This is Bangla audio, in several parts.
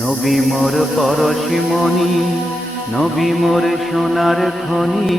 নবী মোর পরশিমণি, নবী মোর সোনার খনি।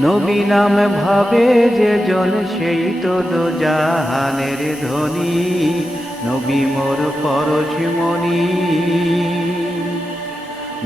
নবী নাম ভাবে যে জন, সেই তো জাহানের ধনী। নবী মোর পরশিমণি,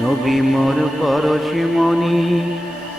নবী মোর পরশিমণি,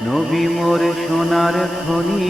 নবী মোর সোনার খনি।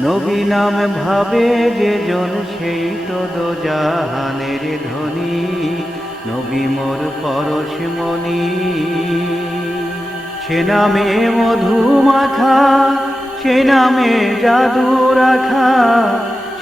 নবী নাম ভাবে যে জন, সেই তো জাহানের ধনী। নবী মোর পরশিমণি সে নামে মধু মাখা সে নামে জাদু রাখা,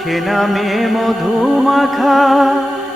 সে নামে মধু মাখা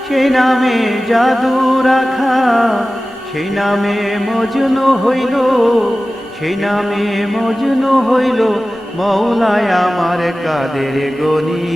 সে নামে জাদু রাখা সেই নামে মজনু হইল সেই নামে মজনু হইল, মৌলায় আমার কাদের গনি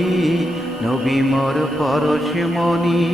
নবী মোর পরশমণি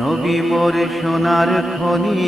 নবী মোর সোনার খনি,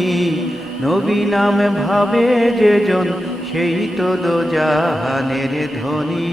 নবী নাম ভাবে যে জন সেই তো দো জাহানের ধনী।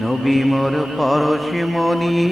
নবী মোর পরশমণি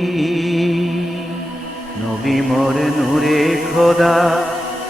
নবী মোর নূরে খোদা,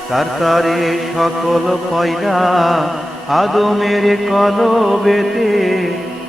তার তারে সকল পয়দা। আদমের কলবেতে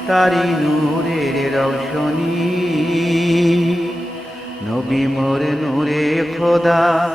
তারি নূরের রৌশনী নবী মোর নূরে খোদা,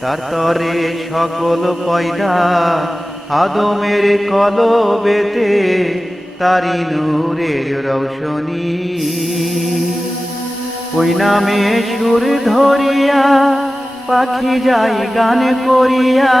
তার তরে সকল পয়দা। আদমের কলবেতে তারি নূরের রৌশনী। ওই নামে সুর ধরিয়া, পাখি যাই গান করিয়া।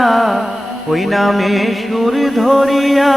ওই নামে সুর ধরিয়া,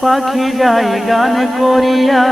পাখি যাই গান করিয়া।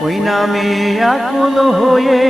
ওই নামে আকুল হয়ে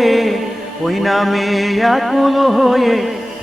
ওই নামে আকুল হয়ে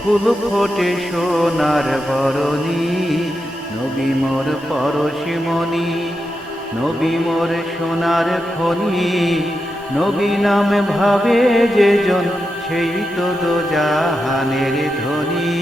ফুল ফোটে সোনার বরণী। নবী মোর পরশিমণি নবী মোর সোনার খনি। নবী নাম ভাবে যে জন সেই তো জাহানের ধনী।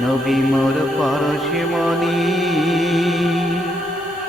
নবী মোর পরশিমণি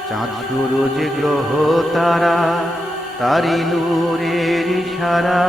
চাঁদ সূরজ গ্রহ তারা, তারি নূরের ইশারা।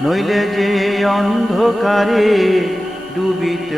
নইলে যে অন্ধকারে ডুবিত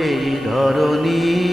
এই ধরণী।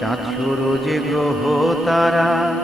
চাঁদ যে গ্রহ তারা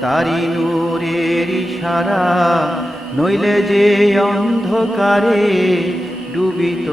তারি নূরের ইশারা। নইলে যে অন্ধকারে ডুবিত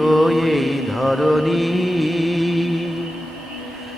এই ধরণী।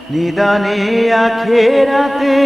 নিদানে আখেরাতে,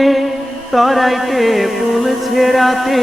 তরাইতে ফুল ছেড়াতে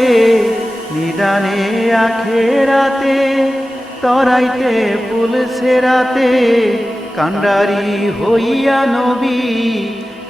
নিদানে আখেরাতে, তরাইতে ফুল সেরাতে কান্ডারি হইয়া নবী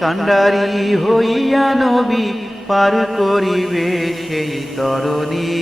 কান্ডারি হইয়া নবী পার করিবে সেই তরণী,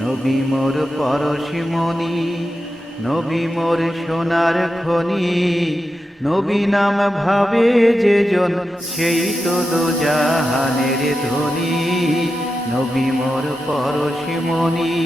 নবী মোর পরশিমণি। নবী মোর সোনার খনি, নবী নাম ভাবে যে জন সেই তো দো জাহানের ধনী। নবী মোর পরশিমণি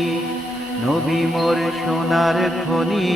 নবী মোর সোনার খনি,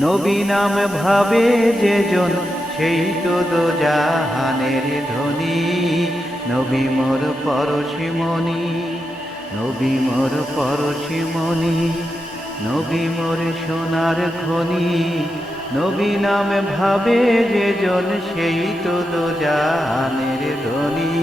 নবী নাম ভাবে যে জন সেই তো দো জাহানের ধনী। নবী মোর পরশিমণি নবী মোর পরশিমণি নবী মোর সোনার খনি, নবী নাম ভাবে যে জন সেই তো দো জাহানের ধনী।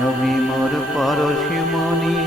নবী মোর পরশিমণি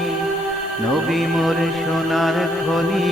নবী মোর সোনার খনি,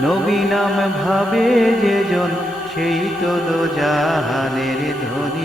নবী নাম ভাবে যে জন সেই তো দো জাহানের ধনী।